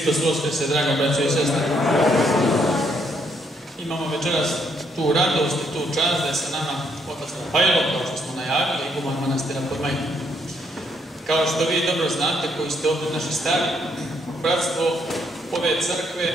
Hristos Voskre se, draga braćo i sestre. Imamo večeras tu radost i tu čast da je sa nama otac Pajlo, kao što smo najavili, iguman manastira pod Majkom. Kao što vi dobro znate, koji ste ovdje naši stari, bratstvo ove crkve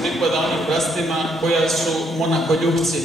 pripada onim bratstvima koja su monakoljubci.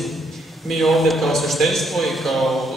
Mi ovdje kao sveštenstvo i kao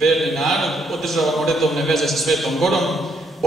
verni narod održavamo redovne veze sa Svetom Gorom,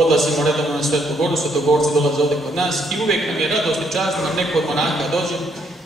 odlazimo redovno na Svetu Goru, Svetogorci dolaze ovdje kod nas i uvijek nam je radost i čast da nam neko od monaka dođe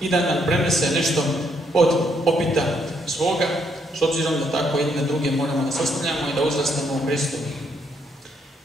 i da nam prenese nešto od opita svoga, s obzirom da tako na druge moramo da sastavljamo i da uzrastamo u Hristu.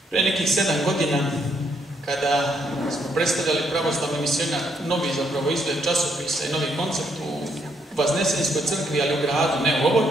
Prije nekih sedam godina, kada smo predstavljali pravoslavni misionar, novi zapravo izgled časopisa i novi koncept u Vaznesenskoj crkvi, ali u gradu, ne u ovoj,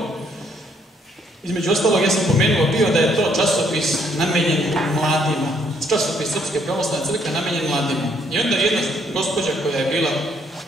između ostalog, ja sam pomenuo bio da je to časopis namenjen mladima. Časopis Srpske pravoslavne crkve namenjen mladima. I onda jedna gospođa koja je bila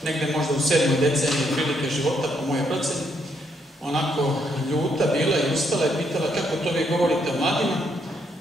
negdje možda u sedmoj deceniji prilike života, po moje proceni, onako ljuta bila i ustala i pitala kako to vi govorite o mladima,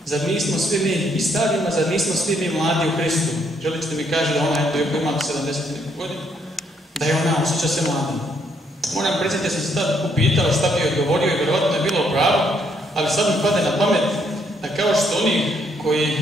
zar nismo svi mi i starima, zar nismo svi mi mladi u Hristu? Želite mi kaže da ona, eto, ima 70 godina, da je ona osjeća se mladima. Moram priznati da sam se tad upitao šta bi odgovorio i vjerojatno je bilo pravo, ali sad mi pade na pamet da kao što oni koji e,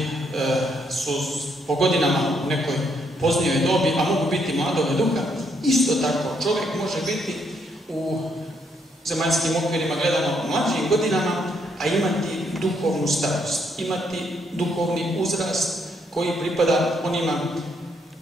su po godinama u nekoj poznijoj dobi, a mogu biti mladoga duha, isto tako čovjek može biti u zemaljskim okvirima gledano mlađim godinama, a imati duhovnu starost, imati duhovni uzrast koji pripada onima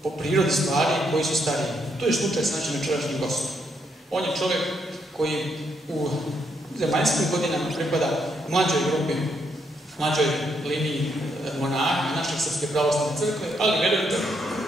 po prirodi stvari koji su stariji. To je slučaj s našim večerašnjim gostom. On je čovjek koji u zemaljskim godinama pripada mlađoj grupi, mlađoj liniji e, monaha naših Srpske pravoslavne crkve, ali vjerujte,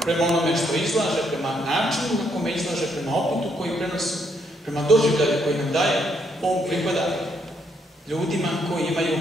prema onome što izlaže, prema načinu na kome izlaže, prema oputu koji prenosi, prema doživljaju koji nam daje, on pripada ljudima koji imaju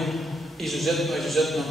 izuzetno, izuzetno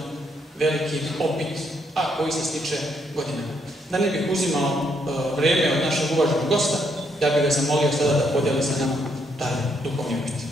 veliki opit, a koji se stiče godinama. Da ne bih uzimao uh, vrijeme od našeg uvaženog gosta, ja bih ga zamolio sada da podijeli sa nama taj duhovni opit.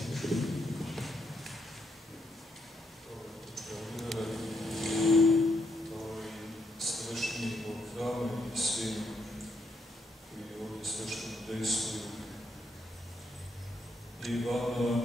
i vama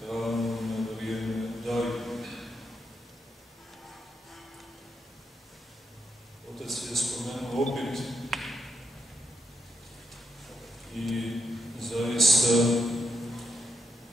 hranu na vrijeme daju. Otac je spomenuo opet i zaista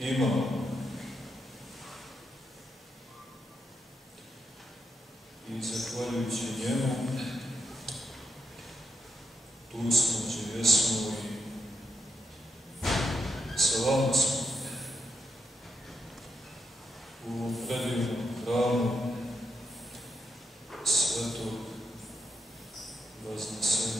imamo i zahvaljujući njemu tu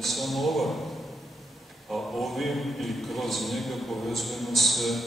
mi samo ovaj, a ovim i kroz njega povezujemo se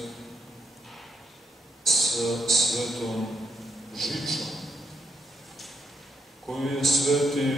sa svetom žičom, koji je sveti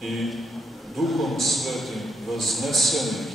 i duhom svetim vaznesenim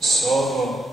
Sava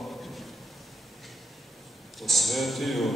posvetio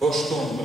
baš tom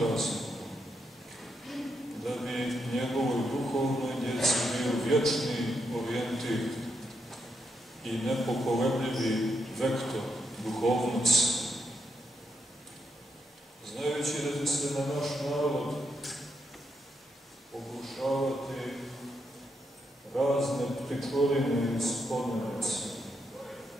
и непоколебливи вектор, духовност,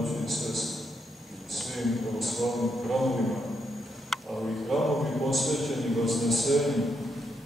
braće i sestre, svim pravoslavnim hramovima, ali i hramovi posvećeni vaznesenju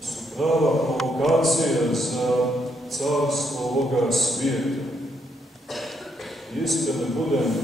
su prava provokacija za carstvo ovoga svijeta. Isto da budem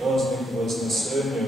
raznih vaznesenja,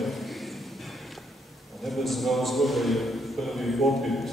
a ne bez razloga je prvi opit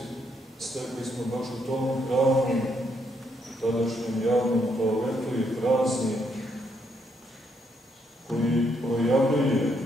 stekli smo baš u tom hramu, u tadašnjem javnom toaletu i prazni koji projavljuje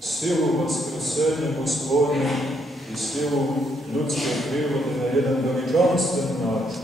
silu vaskrsenja gospodina i silu ljudske prirode na jedan veličanstven način.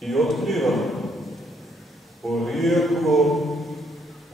I otkriva porijeklo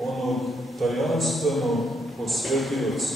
onog tajanstvenog posvetioca,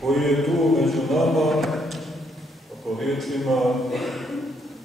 koji je tu među nama, po riječima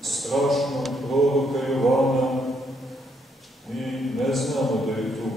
strašnog proroka Jovana, mi ne znamo da je tu.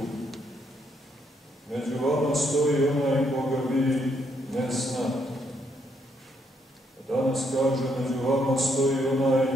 Među vama stoji onaj koga vi ne znate. Danas kaže, među vama stoji onaj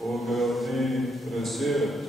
koga vi prezirate.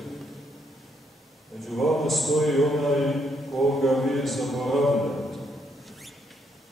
Među vama stoji onaj koga vi zaboravljate.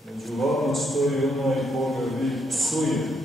Među vama stoji onaj koga vi psujete.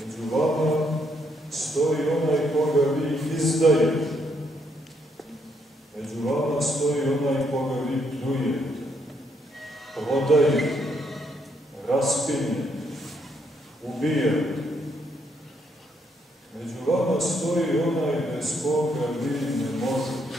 Među vama stoji onaj koga vi izdajete. Među vama stoji onaj koga vi pljujete, prodajete, raspinjete, ubijete. Među vama stoji onaj bez koga vi ne možete.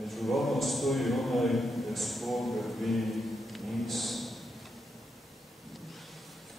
Među vama stoji onaj bez koga vi niste.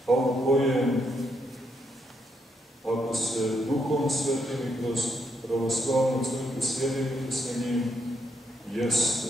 Pa u kojem ako se duhom svetim i kroz pravoslavnu crkvu sjedinite sa njim, jeste.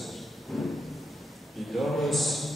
I danas,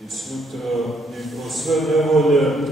i sutra, i kroz sve nevolje,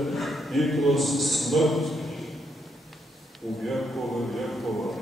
i kroz smrt, u vjekove vjekova.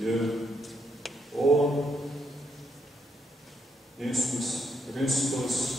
Jer On, Isus Hristos,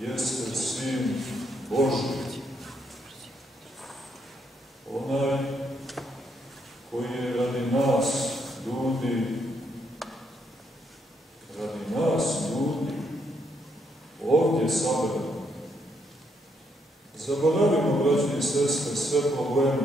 jeste Sin Božji onaj koji je radi nas, ljudi, radi nas, ljudi, ovdje sabran. Zaboravimo, braći i sestre, sve probleme.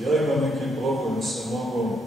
Ja imam neki problem sa nogom,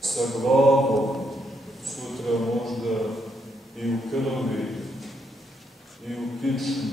sa glavom, sutra možda i u krvi, i u kični,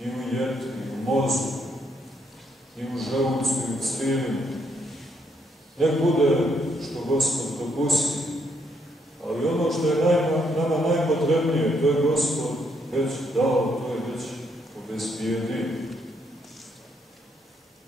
i u jetri, i u mozgu i u želucu i u crijevu. Nek bude što Gospod dopusti, ali ono što je nama najpotrebnije, to je Gospod već dao, to je već obezbijedio.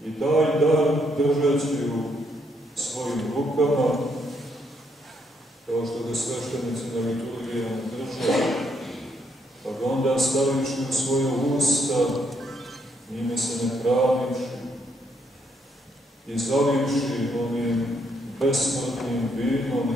I taj dar držeći u svojim rukama, kao što ga sveštenici na liturgijama drže, pa ga onda staviš u svoje usta, njime se ne praviš, i zalivši onim besmrtnim vinom,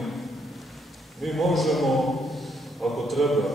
mi možemo, ako treba,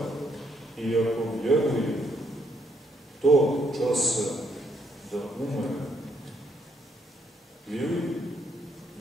i ako vjerujemo, tog časa da umre ili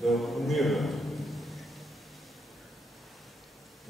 da umire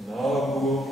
naglo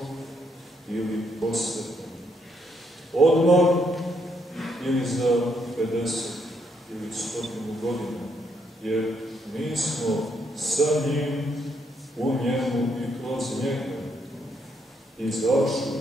ili posvetno. Odmah ili za 50 ili 100 godina jer mi smo sa njim, u njemu i kroz njega izašli,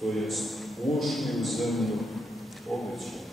to jest ušli u zemlju obećanu,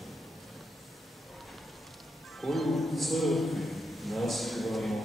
koju u crkvi nazivamo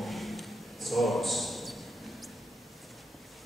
carstvo,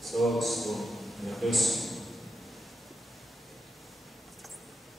carstvo nebesno.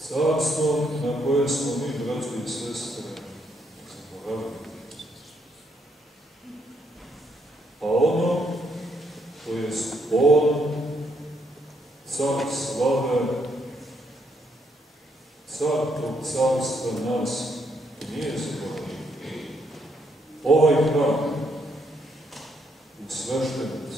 Carstvo na koje smo mi, braći i sestre, zaboravili.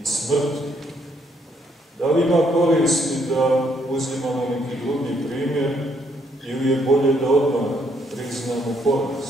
i smrti. Da li ima koristi da uzimamo neki drugi primjer ili je bolje da odmah priznamo poraz?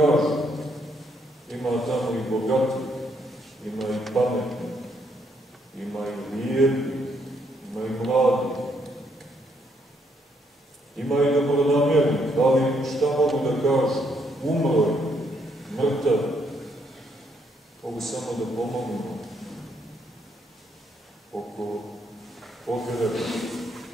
Dios.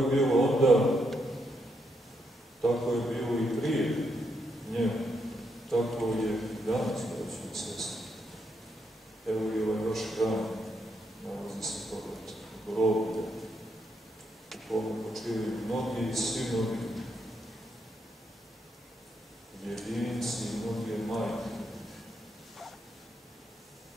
Lord, we will hold up.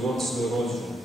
svoj god sve rođen.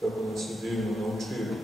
Kako nas je divno naučio.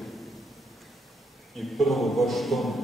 I prvo baš tome.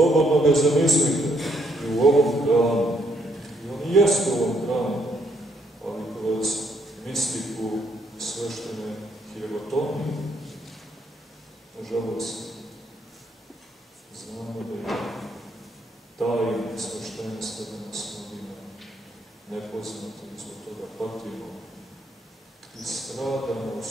Vou, vou, vou,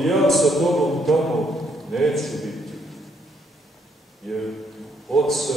i ja sa tobom tamo neću biti, jer oca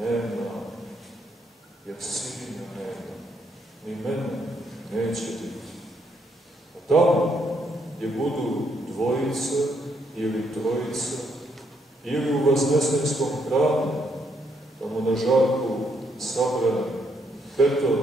nema, jer sina nema, ni mene neće biti. A tamo gdje budu dvojica ili trojica, ili u vaznesenskom hranu, tamo na žarku sabrani, petoro,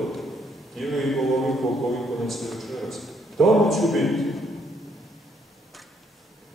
ili ovoliko koliko nas je večeras. Tamo ću biti.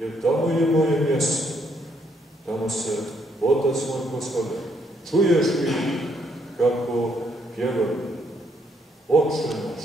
Jer tamo je moje mjesto. Tamo se Otac moj proslavlja. Čuješ li kako pjevaju Oče naš,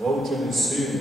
naučeni sinu,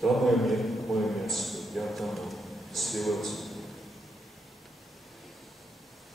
tamo je moje mjesto, ja tamo silazim.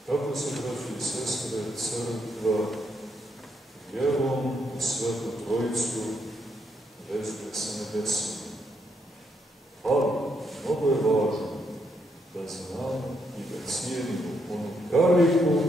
Kako se, braći i sestre, crkva vjerom u svetu trojicu vezuje sa nebesima. Ali, mnogo je važno da znamo i da cijenimo onu kariku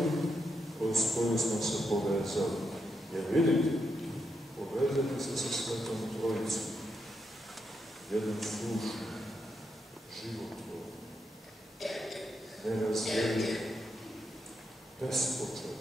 kroz koju smo se povezali. Jer vidite, povezati se sa svetom trojicom, jednu dušu, životvoru, nerazdeljivu, bespočetno,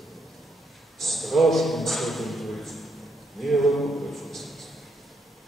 strašnom svetom trojicom. Nije lako preći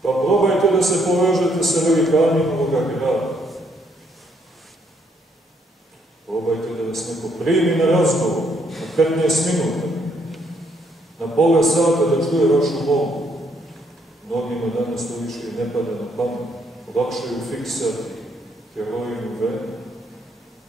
Pa probajte da se povežete sa velikanima ovoga grada. Probajte da vas neko primi na razgovor, na 15 minuta, na pola sata da čuje vašu molbu. Mnogima danas to više ne pada na pamet. Lakše je ufiksati herojinu venu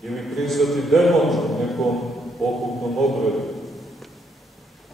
ili prizvati demona u nekom pokupnom obradu,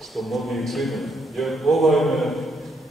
što mnogi čine, jer ovaj me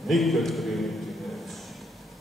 nikad primiti neće.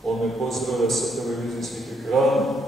On me pozdravlja sa televizijskih ekrana,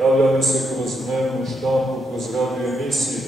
javlja mi se kroz dnevnu štampu, kroz radio emisije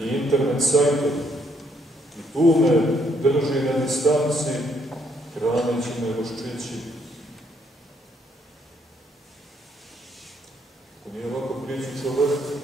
i internet sajte. I tu me drži na distanci, hraneći me roščići. Ako nije ovako prići čoveku,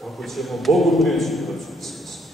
kako ćemo Bogu prići, braći i sestri?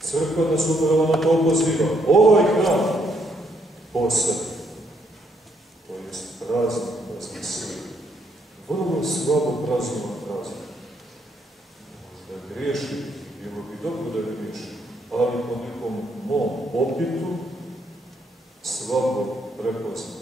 Crkva nas upravo na to poziva. Ovaj hram posebno praznik Vaskrsenja. Vrlo slabo praznovat praznik. Možda griješi, bilo bi dobro da griješi, ali po nekom mom opitu slabo prepozna.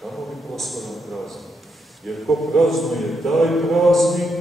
Kamo bi proslavno praznik? Jer ko praznuje taj praznik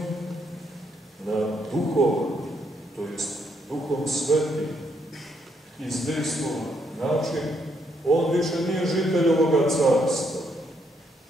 na duhovan, to jest duhom sveti, izdejstvovan način, on više nije žitelj ovoga carstva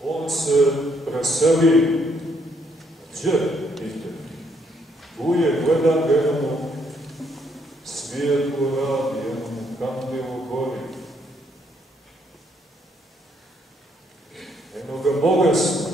on se preseli. Gdje? Ide. Tu je gleda jednom svijetlu radi, jednom kandilu gori. Eno ga bolesno,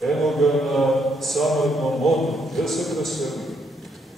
eno ga na samotnom modu. Gdje se preseli?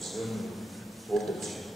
U zemlju obećaju.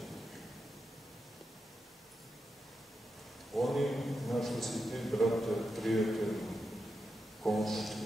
Oni, na što si ti, brate, prijatelji, komšću,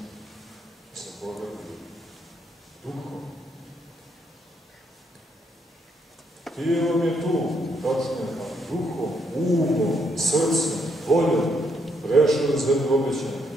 zaboravili duhom. Tijelom je tu, tačno a duhom, umom, srcem, voljom, prešli zemlju obećanje.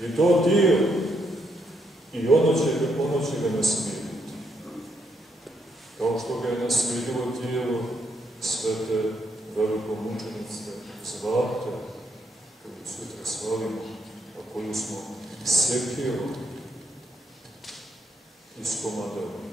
I to tijelo, i ono će ga, ono će ga nasmijediti. Kao što ga je nasmijedilo tijelo svete velikomučenice Zvate, koju sutra svalimo, a koju smo sekiru iskomadali.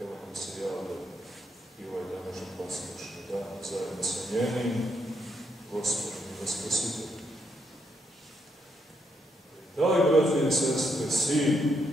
Evo nam se javlja i ovaj današnji paskašni dan zajedno sa njenim gospodom i. Daj, braći i sestre, sin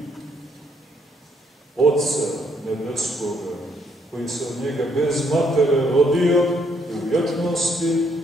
Otca Nebeskoga, koji se od njega bez matere rodio u vječnosti,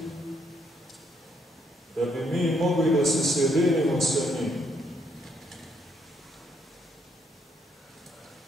da bi mi mogli da se sjedinimo sa njim.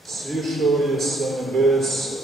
Sišao je sa nebesa.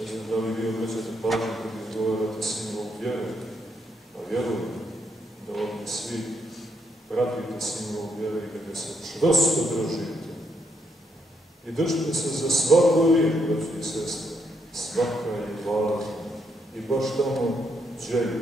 Ne znam da li vi obraćate pažnju kad izgovarate simbolom vjeru, a vjerujem da ovdje svi pratite simbol vjere i da ga se čvrsto držite. I držite se za svaku riječ, braći i sestre. Svaka je važna. I baš tamo želju.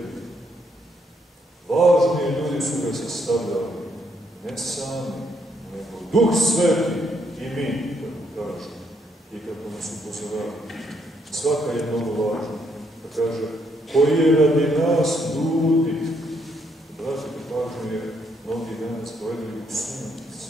Važni ljudi su ga sastavljali, ne sami, nego Duh Sveti i mi, kako kažu, i kako nas upozoravaju. Svaka je mnogo važna. Pa kaže, koji je radi nas ljudi. Obratite pažnju jer mnogi danas gledaju u sunnicu,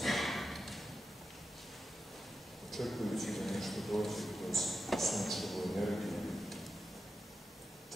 očekujući da nešto dođe kroz sunčevu energiju.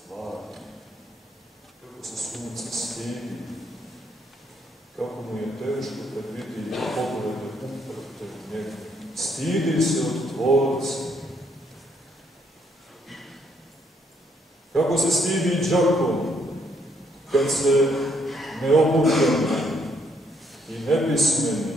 kako se sunce stidi, kako mu je teško kad vidi poglede uprte u njega. Stidi se od tvorca. Kako se stidi džakom kad se neobučeni i nepismeni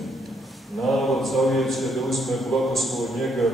narod zavijeće da uzme blagoslov od njega,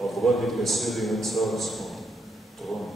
a vladika sedi na carskom tronu.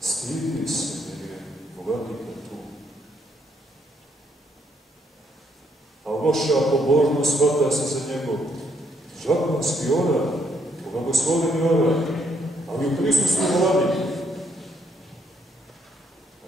Stidi se jer je vladika tu. A loša pobožnost hvata se za njegov žakonski orad, blagosloveni orad, ali u prisustvu vladike.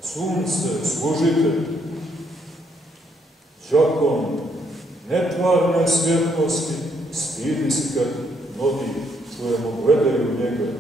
Sunce, služitelj, žakon, netvarne svjetlosti, stidi se kad mnogi čujemo, gledaju njega.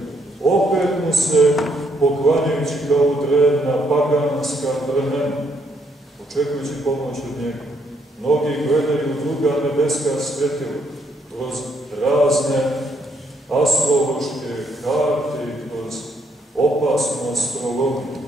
Opet mu se, poklanjajući kao drevna paganska vremena, očekujući pomoć od njega. Mnogi gledaju druga nebeska svjetila kroz razne astrološke karte i kroz opasnu astrologiju.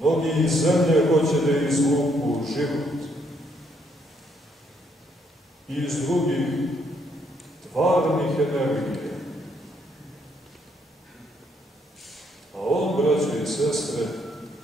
Mnogi iz zemlje hoće da izvuku život. I iz drugih tvarnih energija. A on, braće i sestre,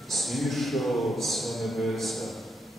sišao sa nebesa.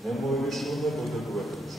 Nemoj više u nebo da gledaš.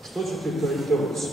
A što će ti taj telesu?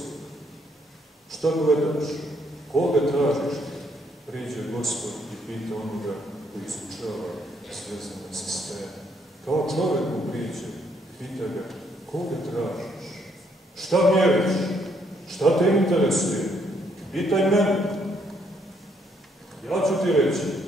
Šta gledaš? Koga tražiš? Priđe Gospod i pita onoga koji izučava svezane sisteme. Kao čovjek mu priđe, pita ga, koga tražiš? Šta mjeriš? Šta te interesuje? Pitaj mene. Ja ću ti reći.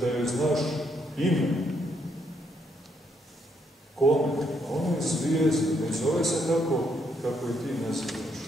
Da joj znaš ime? Kome? A on je ne zove se tako kako i ti nazivaš.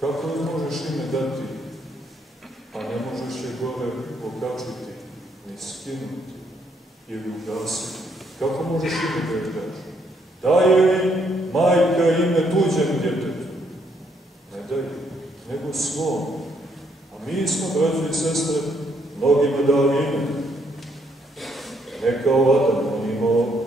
Kako joj možeš ime dati, a ne možeš je gore okačiti, ni skinuti ili ugasiti? Kako možeš ime da joj daš? Daje li majka ime tuđem djetetu? Ne daje, nego svom. A mi smo, braći i sestre, mnogima dali ime. Ne kao Adam, on imao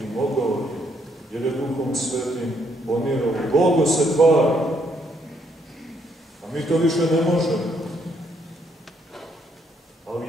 i mogao je, jer je Duhom Svetim ponirao. Bogo se tvari. A mi to više ne možemo. Ali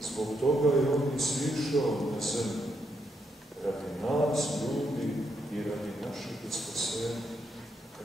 zbog toga je on i svišao na zemlju. Radi nas, ljudi, i radi našeg spasenja.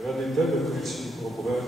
Radi tebe koji problemu.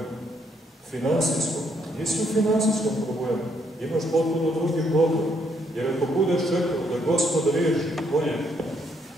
Finansijskom. Nisi u finansijskom problemu. Imaš potpuno drugi problem. Jer ako budeš čekao da Gospod riješi tvoje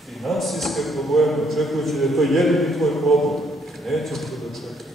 finansijske probleme, očekujući da je to jedini tvoj problem, nećeš to čekati.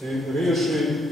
Ti riješi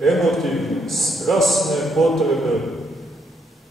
emotivne, strasne potrebe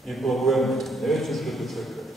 i probleme, nećeš ga dočekati.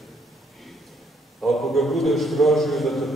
Ako ga budeš tražio da te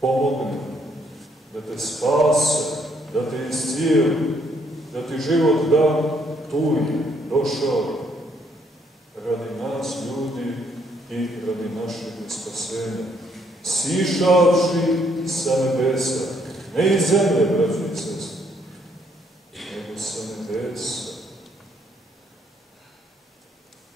pomogne, da te spase, da te iscijeli, da ti život da, tu je došao radi nas ljudi i radi našeg spasenja. Sišavši sa nebesa, ne iz zemlje, braći i nego sa nebesa.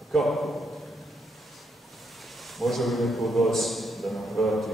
A kako? Može li neko od vas da nam vrati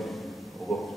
loptu?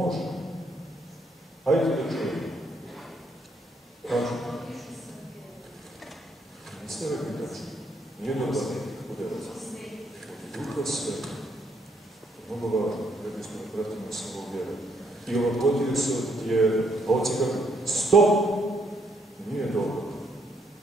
Može. Hajde da čujemo. Kažu. Niste rekli tačno. Nije dobar udarac. Od duha sve. Mnogo važno, da bismo pratimo sa ovog vjera. I ovogodio se od vjere. A ovci kažu, stop! Nije dobro.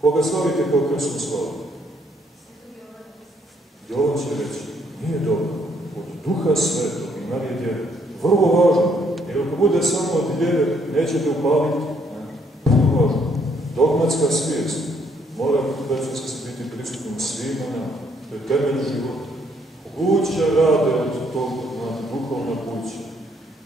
Koga slavite kao krsnu slavu? Jovan će reći, nije dobro. Od duha svetog i Marije djeve. Vrlo važno. Jer ako bude samo od vjere, nećete upaliti. Vrlo važno. Dogmatska svijest mora se biti prisutnom svima nam. To je života. Kuća rade od tog duhovna kuća.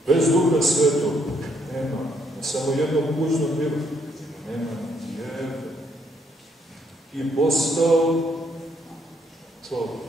Bez duha svetog nema. Ne samo jednog kućnog djela. Nema vjere. I postao čovjek.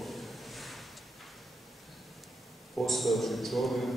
Postavši čovjek,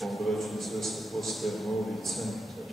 mogu sve se postaje novi centar,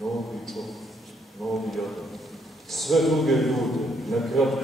novi čovjek, novi jadan. Sve druge ljude, nekratko,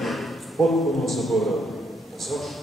potpuno zaboravljaju. A zašto?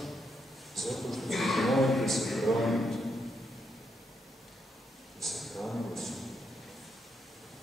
Zato što su znali se hraniti. Da se hranili su.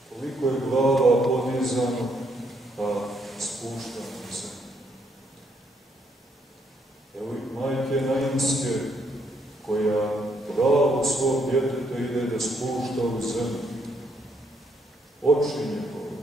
Koliko je glava podizano, pa spuštano se. Evo i majke Nainske, koja pravo svog djeteta ide da spušta u zemlju. Oči njegove,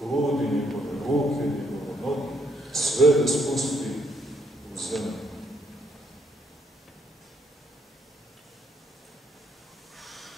grudi njegove, ruke njegove, noge, sve da spusti u zemlju.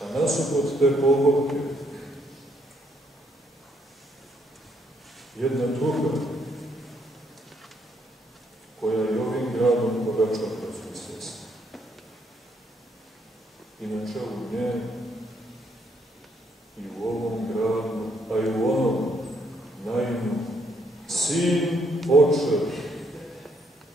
A nasupot te pogodke,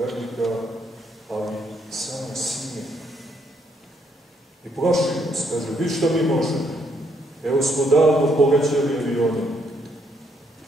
velika, ali samo sinje I prošli nas, kaže, vi što mi možemo? Evo smo davno povećali avioni.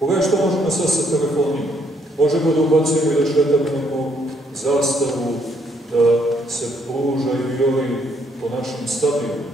Pogledaj što možemo sad sa telefonima. Možemo da ubacimo i da šetamo zastavu, da se pruža avioni po našem stadionu.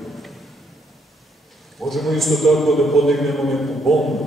Možemo isto tako da podignemo neku bombu.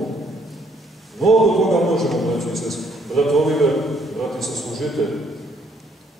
Mnogo toga možemo, braći i sestri. Brat Oliver, brati sa služitelj,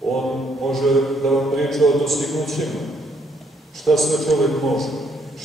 on može da vam priča o dostignućima. Šta sve čovjek može?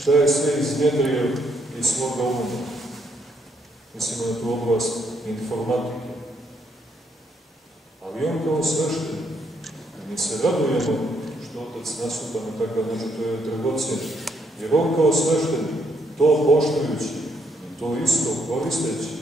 Šta je sve izvjedrije iz svoga uma? Mislimo na tu oblast informatike. Ali on kao svešten, mi se radujemo što otac nasupa na takav način, to je dragocen. Jer on kao svešten, to poštujući, to isto koristeći,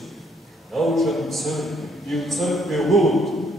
naučen crkvi i u crkvi lud,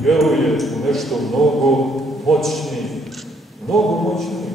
vjeruje u nešto mnogo moćnije, mnogo moćnije,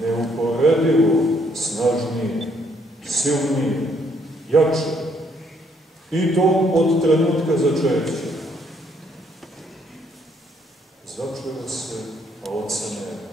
neuporedivo snažnije, silnije, jače. I to od trenutka začeća. Začuje se, a oca nema.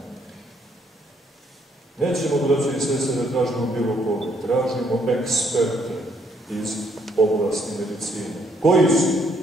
Nećemo, braći i sestre, da tražimo bilo koga. Tražimo eksperte iz oblasti medicine. Koji su?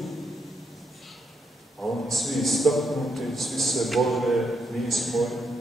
A oni svi istaknuti, svi se bore, mi smo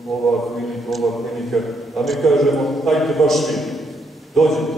ova klinika, ova klinika, a mi kažemo, ajte baš vi, dođite,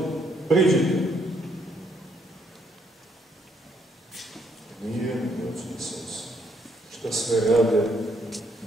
priđite. Nije, braći i sestre, šta sve rade,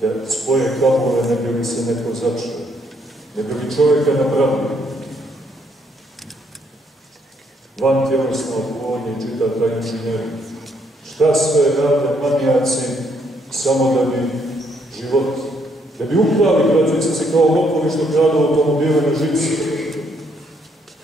da spoje kapove, ne bi li se neko začeo, ne bi li čovjeka napravio van tjelesno oplodnje i čita taj inženjering. Šta sve rade manijaci samo da bi život, da bi ukrali građanice se kao lopovi što kradu automobile na žici.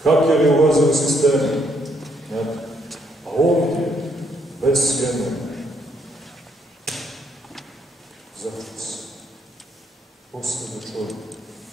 Hakeri ulaze u sisteme. A ovdje, bez sjene, zavrci, postane čovjek.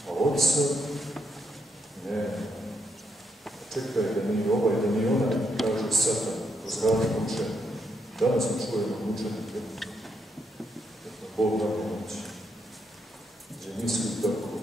A oca ne, čekaj da ni ovaj, da ni ona, kaže Satan, rane učenje. Danas mi čujemo učenike, da Bog da pomoći. Gdje misli tako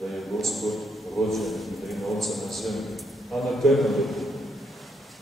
da je Gospod rođen i da ima oca na zemlji, a na da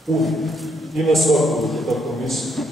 uvijek ima svakog da tako misli.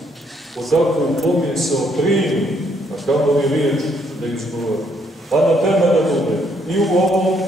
Po takvu pomisao primi, a kako mi riječ da izgovori. A na tebe da bude i u ovom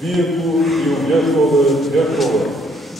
vijeku i u vjekove vjekova,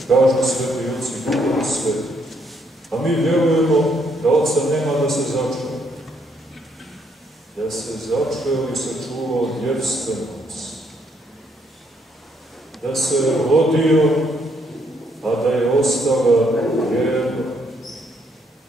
kažu sveti oci, duhovi sveti. A mi vjerujemo da oca nema da se začuje. Da se začeo i sačuvao djevstvenost. Da se rodio, a da je ostala vjerno.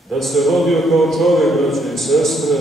Da se rodio kao čovjek, braći i sestre,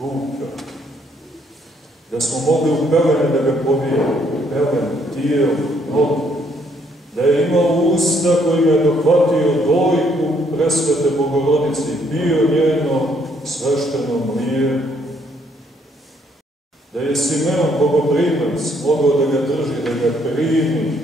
ruka, da smo mogli u pelene da ga pobijemo, pelen, tijelo, nogu, da je imao usta koji je dohvatio dojku presvete Bogorodici, bio njeno svešteno mlije, da je Simeon Bogoprimac mogao da ga drži, da ga primi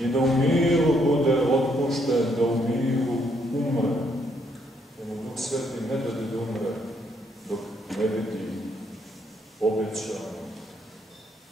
i da u miru bude otpušten, da u miru umre. Da mu Duh Sveti ne dade da umre dok ne vidi obećano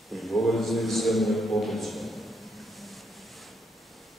koji dolazi iz zemlje obećano.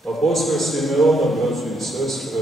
A posle Simeona, braću i sestre,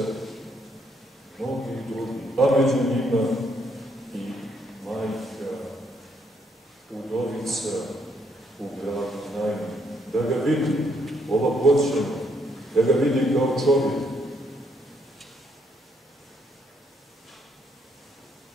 mnogi drugi, a među njima i majka, udovica u gradu da ga vidi ova počena, da ga vidi kao čovjek.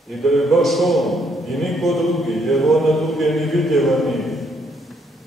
I da je baš on i niko drugi, jer ona druge ni vidjela nije.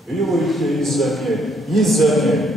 Bilo ih je iza nje, iza nje,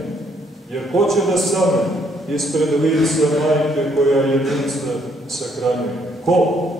hoće da same ispred lica majke koja je jedinstva sahranjuje. Ko?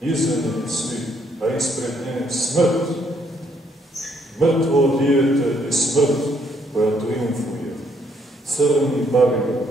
Iza svi, a ispred nje smrt. Mrtvo dijete i smrt koja triumfuje. Crni Babilon.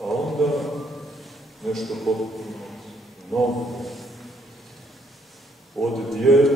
A onda nešto potpuno novo. Od,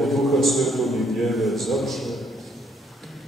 od duha svetog i djeve završe,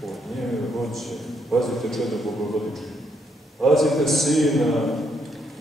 od nje rođe. Pazite čedo Bogorodiče. Pazite sina,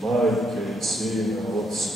majke i sina, oca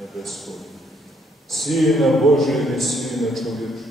nebeskog. Sina Božije i sina čovječa.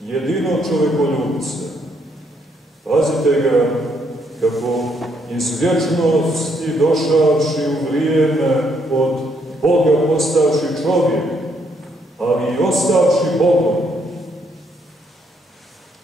Jedinog čovjekoljubca. Pazite ga kako iz vječnosti došavši u vrijeme od Boga postavši čovjek, ali i ostavši Bogom,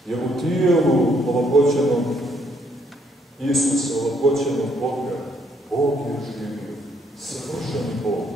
jer u tijelu ovopoćenog Isusa, ovopoćenog Boga, Bog je živio, savršen Bog.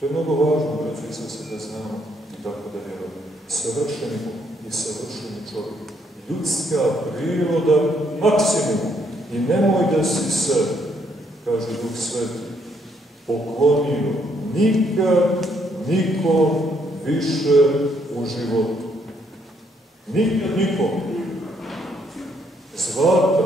To je mnogo važno, braći se, da znamo i tako da vjerujemo. savršeni i savršeni čovjek. Ljudska priroda maksimum. I nemoj da si se, kaže Duh Sveti, poklonio nikad nikom više u životu. Nikad nikom. Zlata,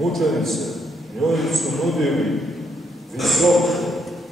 mučenice, njoj su nudili visoko,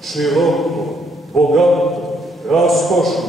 široko, bogato, raskošno,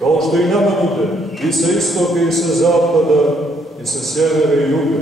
kao što i nama nude, i sa istoka i sa zapada, i sa sjevera i juga.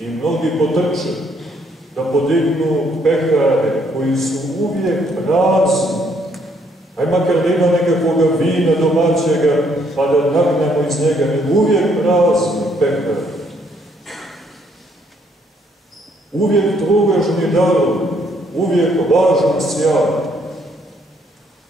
I mnogi potrče da podignu pekare koji su uvijek prazni. Aj makar da ima nekakvog vina domaćega, pa da nagnemo iz njega, ne uvijek prazni pekare. Uvijek truležni darovi, uvijek važan sjaj,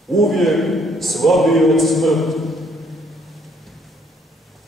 uvijek slabiji od smrti.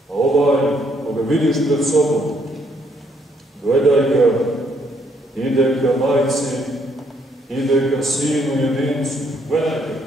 A ovaj, koga vidiš pred sobom, gledaj ga, ide ka majci, ide ka sinu jedincu, gledaj ga,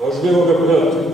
pažljivo ga prati.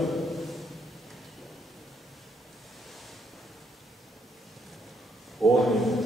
On je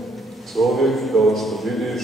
čovjek, kao što vidiš,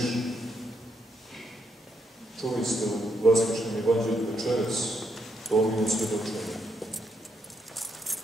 čuli ste u Vaskršnjem evanđelju večeras, to mi je svjedočenje.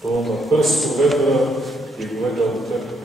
To na prstu rebra i gleda u tebe.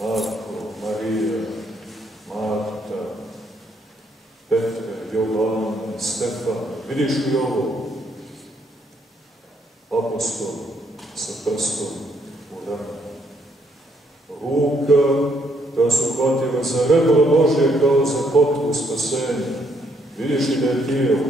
Marko, Marija, Marta, Petre, Jovan, Stefan. Vidiš li ovo? Apostol sa prstom u ramenu. Ruka koja su hvatila za rebro Božje kao za potku spasenja. Vidiš li da je tijelo?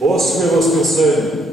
Osme vaskrsenje.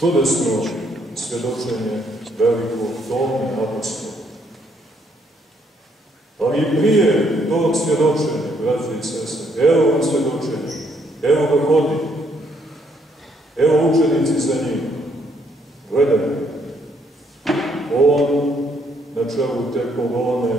Čudesno svjedočenje velikog Tome apostola. Ali i prije tog svjedočenja, braći i sestre, evo vam svjedočenje, evo ga hodi, evo učenici za njim. Gledaj, on na čelu te kolone,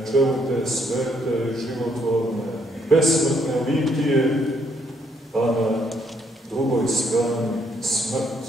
na čelu te svete, životvorne, besmrtne litije, a na drugoj strani smrt.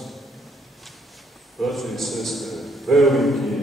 Braći i sestre, veliki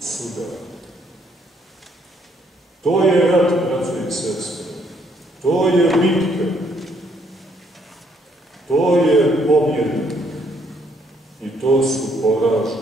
sudar. To je rat, braći i sestre. To je bitka. To je pobjeda. I to su poražene.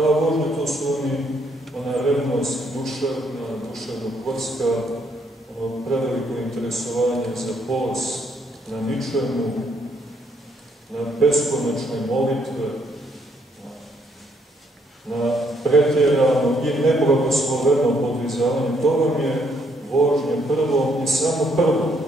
Ta vožnja to su oni, ona revnost duševna, duševno kocka, ono preveliko interesovanje za post, na ničemu, na beskonačne molitve, na pretjerano i neblagosloveno podvizavanje, to vam je vožnje prvo i samo prvo.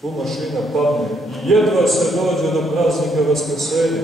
Tu mašina padne i jedva se dođe do praznika Vaskrsenja,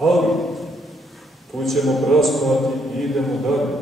ali tu ćemo praznovati i idemo dalje.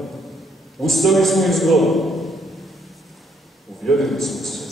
Ustali smo iz groba. Uvjerili smo se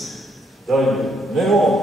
da je ne on,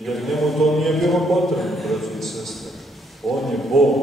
jer njemu to nije bilo potrebno, braći i sestre. On je Bog,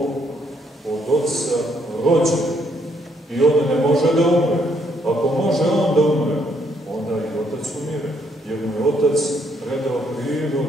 od Otca rođen i on ne može da umre. Ako može on da umre, onda i Otac umire, jer mu je Otac predao prirodu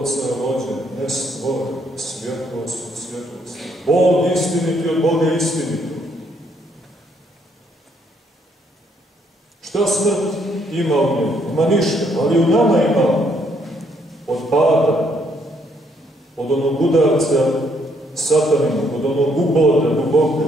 od Otca rođen, ne stvoren, svjetlost od svjetlosti. Bog istiniti od Boga istiniti. Šta smrt ima u njemu? Ima ništa, ali u nama ima od pada, od onog udarca sataninog, od onog uboda dubokog,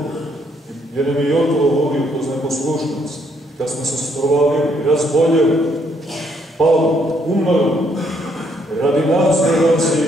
jer nam i otro vodio kroz neposlušnost, kad smo se strovalili, razboljeli, pali, umrli, radi nas dolazi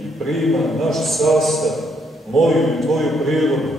i prima naš sastav, moju i tvoju prirodu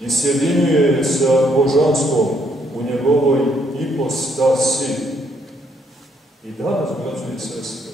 i sjedinjuje je sa božanstvom u njegovoj ipostasi. I danas, braćo i sestre,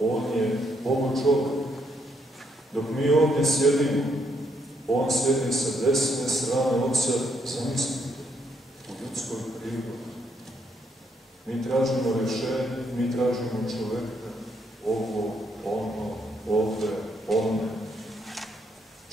on je Bogo čovjek. Dok mi ovdje sjedimo, on sjedi sa desne strane Otca, zamislite, u ljudskoj prirodi. Mi tražimo rešenje, mi tražimo čoveka, ovo, ono, ovde, one.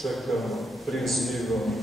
Čekamo, prizivamo,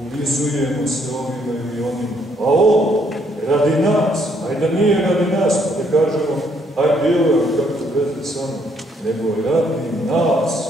ulizujemo se ovima ili onima. A on, radi nas, ajde nije radi nas, pa da kažemo, aj bilo je, kako to veze samo, nego radi nas.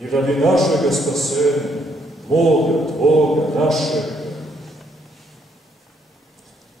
I radi našeg spasenja, moga, tvoga, našeg,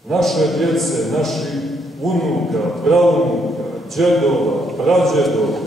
naše djece, naših unuka, pravunuka, džedova, prađedova,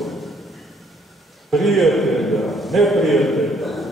prijatelja, neprijatelja,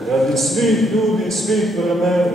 radi svih ljudi, svih vremena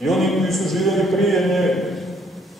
i oni koji su živjeli prije njega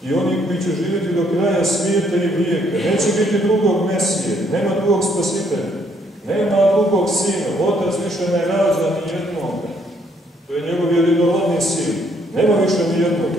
i oni koji će živjeti do kraja svijeta i vijeka. Neće biti drugog Mesije, nema drugog spasitelja, nema drugog sina, otac više ne rađa ni jednog. To je njegov jedinorodni sin. Nema više ni jednog.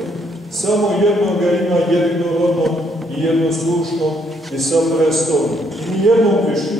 Samo jednoga ima jedinorodno i jednoslušno i sam prestolno. I ni jednog više.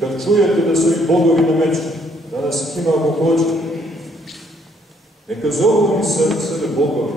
Kad čujete da su ih bogovi nameću, danas ih ima ako hoće, neka zovu mi sebe, bogovi.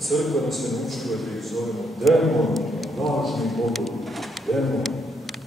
Crkva nas je naučila da ih zovemo demoni, lažni bogovi, demoni.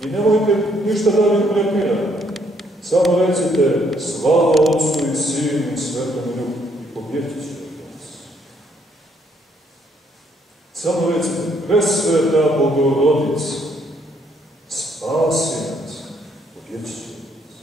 I nemojte ništa dalje prepirati. Samo recite slava Otcu i Sinu i Svetom i pobjedit će vas. Samo recite, presveta Bogorodica, spasi nas, pobjedit će vas.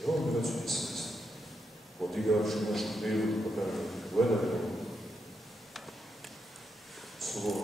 I on, braćo i sestri, podigavši našu prirodu, pa kaže, gledajte svoje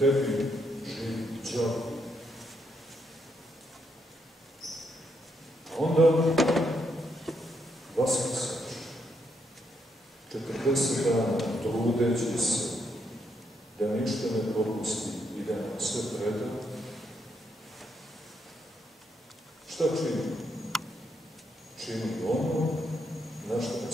dürfen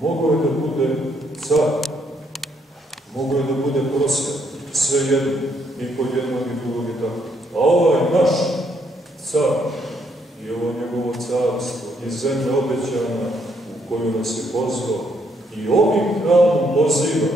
Mogo je da bude car, mogo je da bude prosvjet, sve jedno, i kod jednog i drugog i tako. A ovaj naš car, i ovo njegovo carstvo, i zemlja obećana u koju nas je pozvao, i ovim hramom poziva,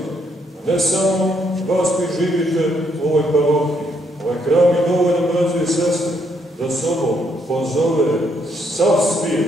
ne samo vas koji živite u ovoj parohiji, ovaj hram je dovoljno, braći i da sobom pozove sav svijet,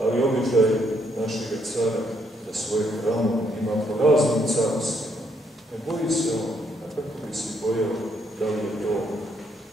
ali običaj našeg cara da svoj hram ima po raznim carstvima. Ne boji se on, a kako bi se bojao da li je to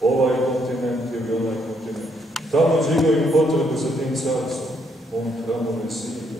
ovaj kontinent ili onaj kontinent. Tamo imaju potrebu za tim carstvom, on hramove zide.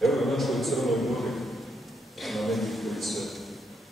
Evo je našoj crnoj gori, na nekih koji se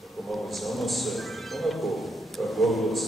tako malo zanose, onako, kako ovlost,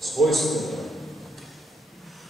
svojstvena,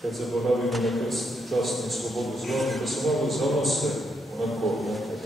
kad zaboravimo na krst častnu slobodu zvanu, da se malo zanose onako nekad.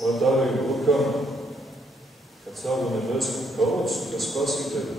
Vladavaju rukama, kad caru nebesku kao su da spasitelj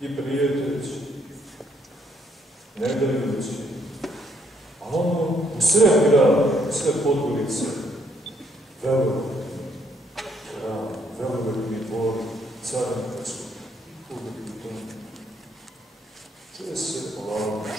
i prijatelji, ne dajući. A ono u sred grada, u sred podgorice, veliko grad, veliko dvor, nebesku, uvijek u tom čuje se laž.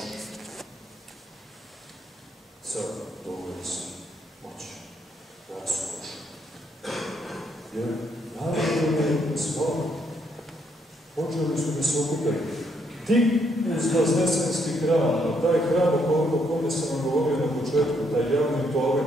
Sad dovoljno se moć, raskoš. Jer naravno je zvao. Počeli su da se okupati. Ti uz Vaznesenski hram, a taj hram o kome sam vam govorio na početku, taj javni toalet,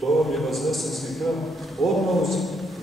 to vam je Vaznesenski hram, odmah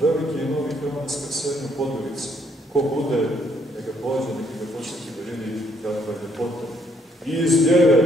veliki i novi hram na Skrsenju Podgorice. Ko bude, neka pođe, neka ga posjeti da vidi kakva je. I iz vjere,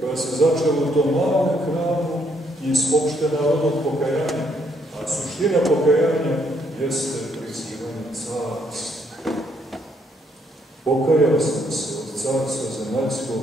koja se začela u tom malom hramu i iz opšte narodnog pokajanja, a suština pokajanja jeste prizivanje carstva. Pokajao sam se od carstva zemaljskog,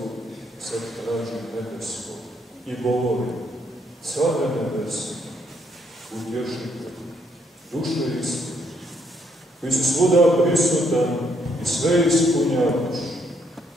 sad tražim nebeskog i govori, care nebeskog, utješite, duše istine, koji su svuda prisutan i sve ispunjavaš,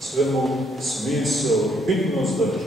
sve mu smisao, bitnost daš,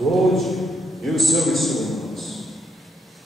dođi i useli se u nas,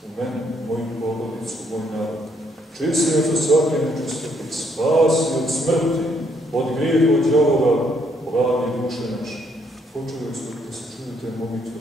u mene, moju porodicu, moj narod. Čisti nas od svake nečistoti, spasi od smrti, od grijeha, od džavova, vladi duše naše. Počeli smo da se čujete molitve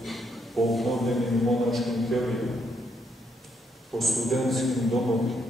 po obnovljenim monaškim kelijima, po studentskim domovima,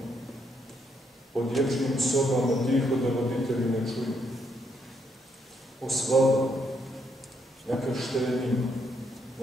po dječjim sobama tiho da roditelji ne čuju, o svadama,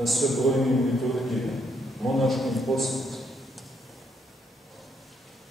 na sve brojnim liturgijama, monaškim poslancima,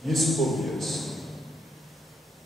ispovijest,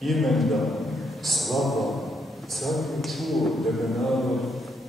imendan, slava, car je čuo da ga narod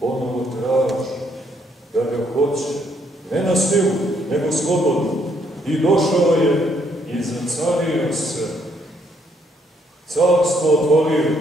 ponovo traži, da ga hoće, ne na silu, nego slobodno, i došao je i zacario se. Carstvo otvorio,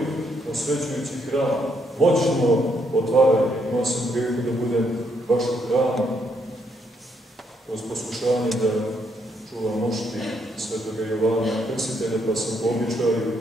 osvećujući hram, moćno otvaranje, imao sam priliku da budem baš u hramu, kroz poslušanje da čuvam mošti svetoga Jovana Krsitelja, pa sam po običaju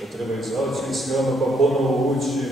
da treba izaći iz hrama, pa ponovo ući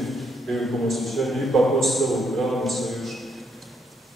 prilikom osjećanja, ipak ostalo u hramu sa još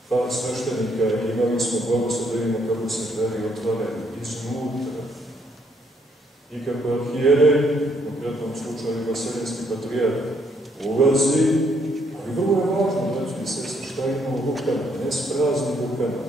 par sveštenika i imali smo blagoslov da vidimo kako se dveri otvaraju iznutra. I kako arhijerej, u konkretnom slučaju Vaseljenski patrijarh, ulazi, ali vrlo je važno, znači, se šta ima u rukama, ne s praznim rukama,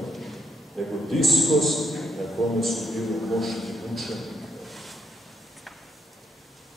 nego diskos na kome su bili mošni učeni.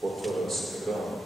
Otvara se hram.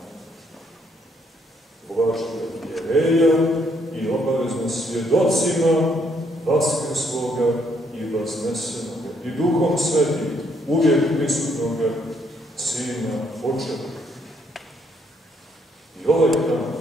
Vlašti arhijereja i obavezno svjedocima vaskrsloga i vaznesenoga i duhom svetim uvijek prisutnoga Sina Očeva. I ovaj hram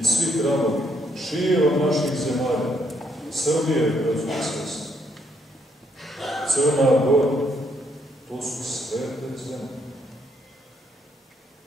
i svi hramovi širom naših zemalja, Srbije, razum svesti, Crna Gora, to su svete zemlje.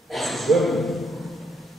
To su zemlje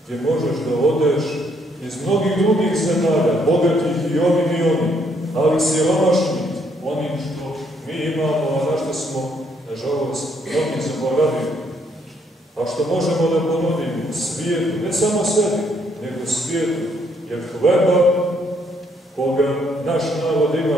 gdje možeš da odeš iz mnogih drugih zemalja, bogatih i ovim i onim, ali siromašnih, onim što mi imamo, a na što smo, nažalost, mnogi zaboravili. A što možemo da ponudimo svijetu, ne samo sebi, nego svijetu, jer hleba koga naš narod ima,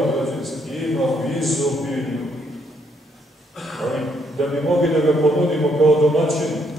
ima u izobilju. Ali da bi mogli da ga ponudimo kao domaćinu,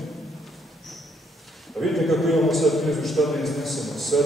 A vidite kako imamo sad krizu, šta da iznesemo. Sad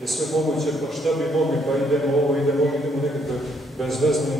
je sve moguće, pa šta bi mogli, pa idemo ovo, idemo ovo, idemo nekakve bezvezne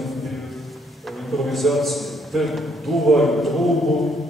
improvizacije. Te duvaju trubu,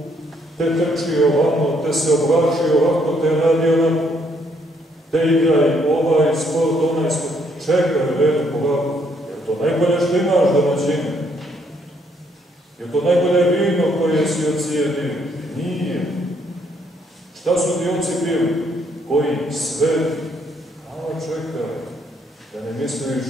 te trči ovamo, te se oblači ovako, te radi onako, te igraj ovaj sport, onaj sport. Čekaj, redu, polako. Je to najbolje što imaš domaćine? Je to najbolje vino koje si ocijedio? Nije. Šta su ti oci bili? Koji sve, a čekaj, da ne misliš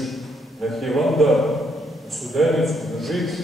na Hivanda, na Sudenicu, na Žiču,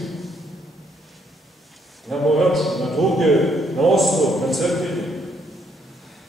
na Moraču, na druge, Oslov, na Cetinje.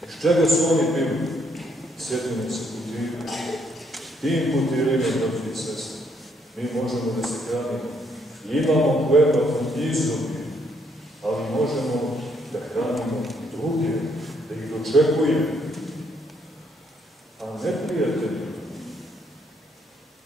Iz čega su oni bili? Sjetimo se putira. Tim putirima, braći i sestri, mi možemo da se hranimo. Imamo hleba od izobi, ali možemo da hranimo druge, da ih dočekujemo. A neprijatelji,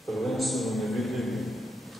prvenstveno nevidljivi,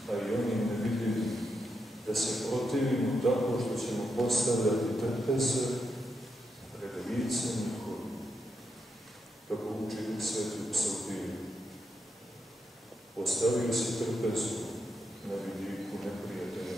a i oni nevidljivi, da se protivimo tako što ćemo postavljati trpeze pred lice njihovi, kako uči sveti psalmiju. Postavio si trpezu na vidiku neprijatelja,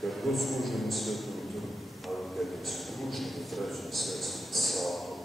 kad služimo svetu liturgiju, ali kad je služimo trećem sredstvu, slavom.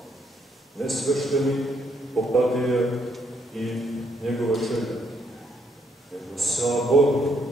Ne svešteni popadija i njegova čelja, nego sabor.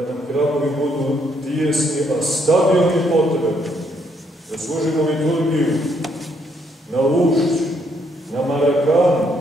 Da nam hramovi budu tijesni, a stabilni potrebni. Da služimo liturgiju na ušću, na marakanu,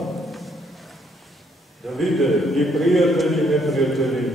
da vide i prijatelji i neprijatelji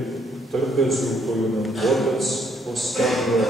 trpezu koju nam Otac postavlja,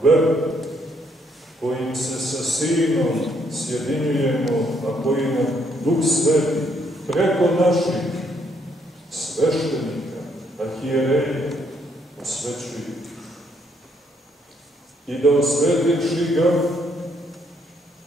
hleb kojim se sa Sinom sjedinjujemo, a koji nam Duh Sveti preko naših sveštenika, arhijereja, osvećuje. I da osvetliči ga,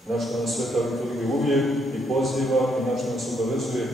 na što nas Sveta liturgija uvijek i poziva i na što nas obavezuje,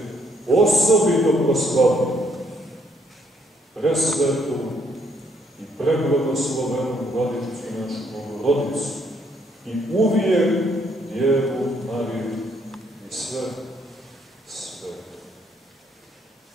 osobito proslavljamo presvetu i preblagoslovenu vladičicu našu Bogorodicu i uvijek Djevu Mariju i sve sve.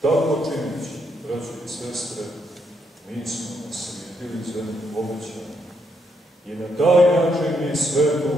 Tako činići, braći i sestre, mi smo naslijedili zemlju obećanu. I na taj način mi svetu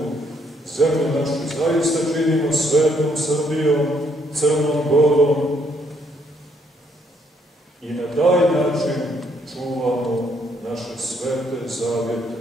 zemlju našu zaista činimo svetom Srbijom, Crnom Gorom, i na taj način čuvamo naše svete zavjete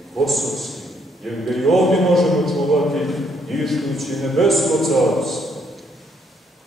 i kosovski, jer ga i ovdje možemo čuvati ištući nebesko carstvo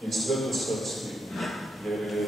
i svetosavski, jer je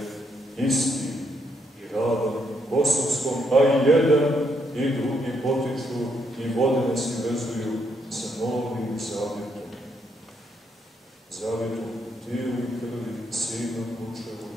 isti i radan kosovskom, a i jedan i drugi potiču i vode nas i vezuju sa novim zavjetom. Zavjetom tijelu i krvi, sinu, mučevu,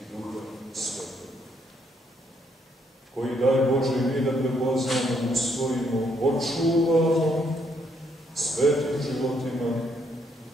i Duha Svetog. Koji daj Bože mi da prepoznamo, usvojimo, očuvamo svetim životima,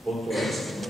potomstvima,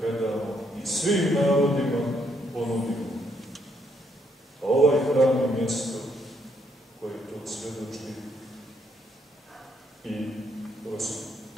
predamo i svim narodima ponudimo. A ovaj hram je mjesto koje to svedoči i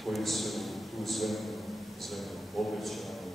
koji se u tu zemlju, zemlju obećamo,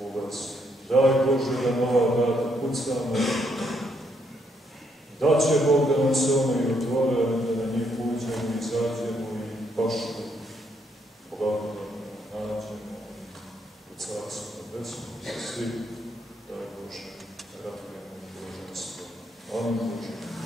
ulazi Daj Bože da nova vrata kucamo. Da će Bog da nam se ono i otvore, da na njih uđemo i zađemo i pašu blagodno nađemo ծառացումից սկսի դարոշ հրավիրում որոշ անուն որոշ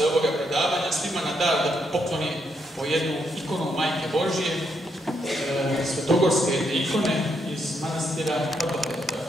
posle ovoga predavanja svima na dar da pokloni po jednu ikonu Majke Božije, e, svetogorske ikone iz manastira Kapateta.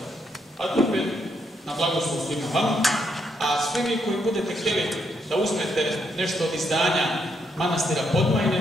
A tu bi na blagoslov svima vam, a svi mi koji budete htjeli da uzmete nešto od izdanja manastira Podmajne,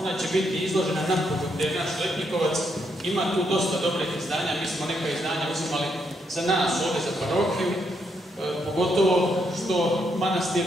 ona, će biti izložena nakon gdje je naš letnikovac ima tu dosta dobrih izdanja, mi smo neka izdanja uzimali za nas ovdje za parohiju, e, pogotovo što manastir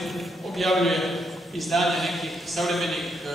objavljuje izdanje nekih savremenih e,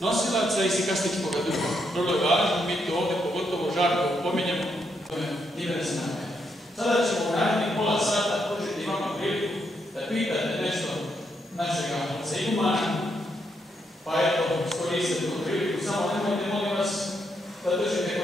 nosilaca i sikarstičkog duha. Vrlo je važno, mi to ovdje pogotovo žarko pominjemo, divne snage. Sada ćemo u narednih pola sata pružiti vama priliku da pitate nešto našega seimana, pa eto, skoristite u priliku, samo nemojte, molim vas, da držite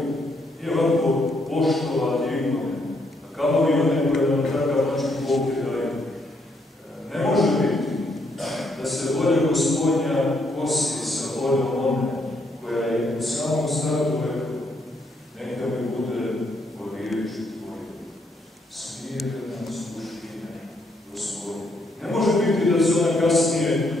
može biti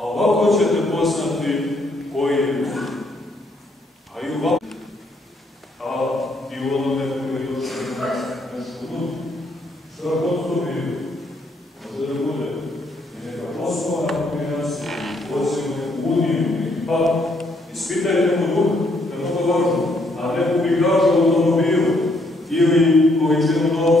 Deus,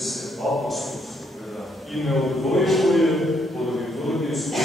se apostolsko gleda i neodvojivo je od liturgijskog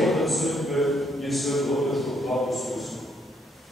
roda crkve i svetlodačkog apostolskog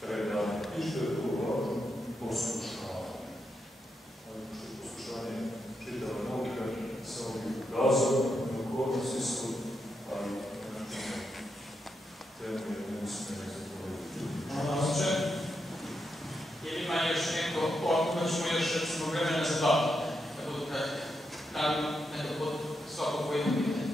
predanja. I što je to važno?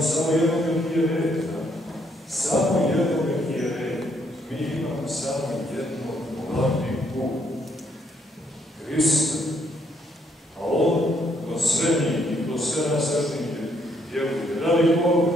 imamo samo jednog jereta. Samo jednog jereta. Mi imamo samo jednog glavni put. Hrista. A on kroz sve njih i kroz sve nas raznih djeluje. Dragi Bog,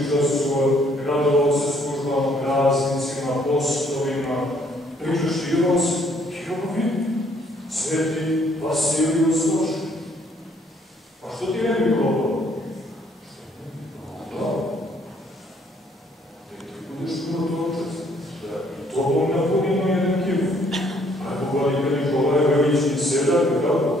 Sjedan je tako.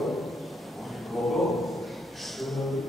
On je što da li?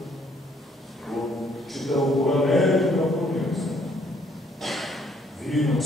Čitao Boga ne je napunio. Vino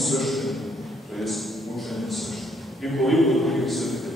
to je učenje. I koliko drugih.